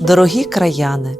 Дорогі краяни,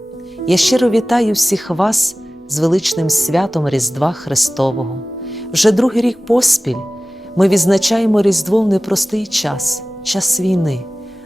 я щиро вітаю всіх вас з величним святом Різдва Христового. Вже другий рік поспіль ми відзначаємо Різдво в непростий час, час війни,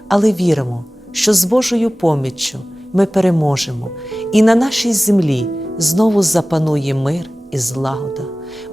але віримо, що з Божою поміччю ми переможемо, і на нашій землі знову запанує мир і злагода.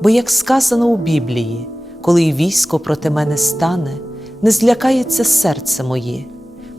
Бо, як сказано у Біблії, коли військо проти мене стане, не злякається серце моє,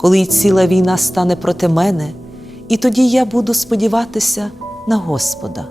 коли й ціла війна стане проти мене, і тоді я буду сподіватися на Господа,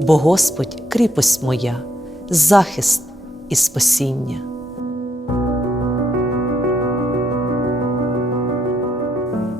бо Господь кріпость моя, захист і спасіння.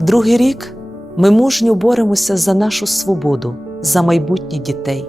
Другий рік ми мужньо боремося за нашу свободу, за майбутнє дітей,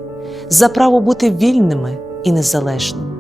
за право бути вільними і незалежними.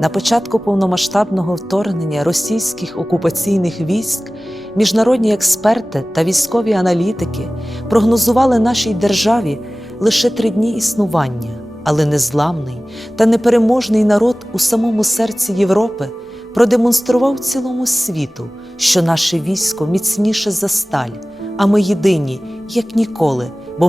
На початку повномасштабного вторгнення російських окупаційних військ міжнародні експерти та військові аналітики прогнозували нашій державі лише три дні існування, але незламний та непереможний народ у самому серці Європи продемонстрував цілому світу, що наше військо міцніше за сталь, а ми єдині, як ніколи, бо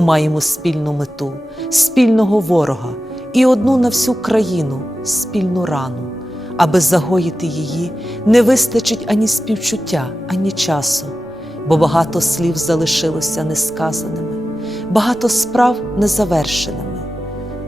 маємо спільну мету, спільного ворога і одну на всю країну спільну рану. Аби загоїти її, не вистачить ані співчуття, ані часу, бо багато слів залишилося несказаними, багато справ незавершеними.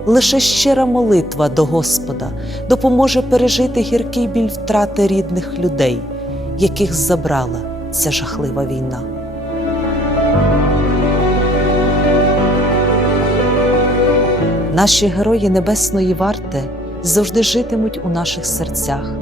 Лише щира молитва до Господа допоможе пережити гіркий біль втрати рідних людей, яких забрала ця жахлива війна. Наші герої Небесної варти завжди житимуть у наших серцях,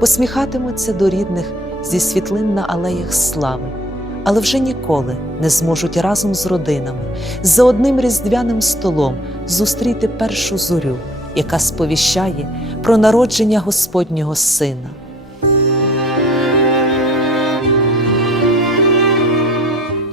посміхатимуться до рідних зі світлин на алеях слави, але вже ніколи не зможуть разом з родинами за одним різдвяним столом зустріти першу зорю, яка сповіщає про народження Господнього Сина.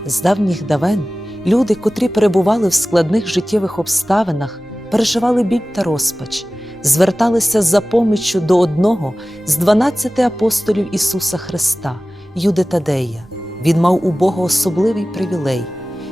З давніх давен люди, котрі перебували в складних життєвих обставинах, переживали біль та розпач, зверталися за поміччю до одного з дванадцяти апостолів Ісуса Христа, Юди Тадея. Він мав у Бога особливий привілей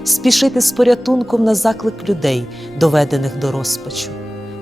спішити з порятунком на заклик людей, доведених до розпачу.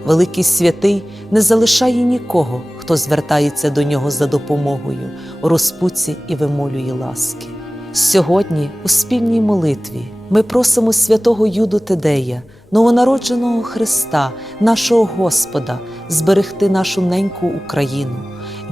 Великий святий не залишає нікого, хто звертається до нього за допомогою у розпуці і вимолює ласки. Сьогодні у спільній молитві ми просимо святого Юду Тедея, новонародженого Христа, нашого Господа, зберегти нашу неньку Україну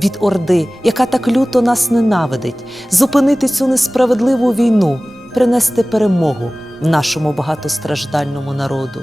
від орди, яка так люто нас ненавидить, зупинити цю несправедливу війну, принести перемогу нашому багатостраждальному народу.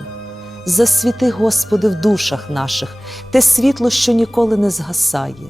Засвіти, Господи, в душах наших те світло, що ніколи не згасає.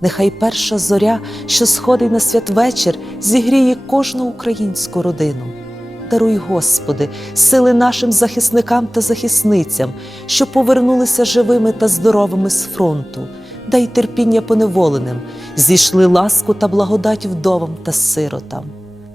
Нехай перша зоря, що сходить на святвечір, зігріє кожну українську родину. Даруй, Господи, сили нашим захисникам та захисницям, що повернулися живими та здоровими з фронту. Дай терпіння поневоленим, зійшли ласку та благодать вдовам та сиротам.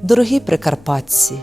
Дорогі прикарпатці,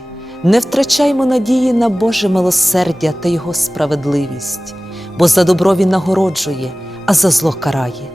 не втрачаймо надії на Боже милосердя та Його справедливість, бо за добро Він нагороджує, а за зло карає.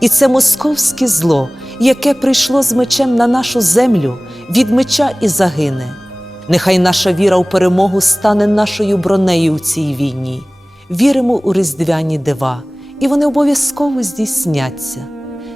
І це московське зло, яке прийшло з мечем на нашу землю, від меча і загине. Нехай наша віра у перемогу стане нашою бронею у цій війні. Віримо у різдвяні дива, і вони обов'язково здійсняться.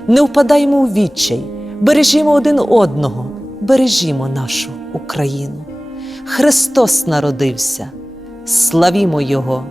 Не впадаймо у відчай, бережімо один одного, бережімо нашу Україну. Христос народився, славімо Його!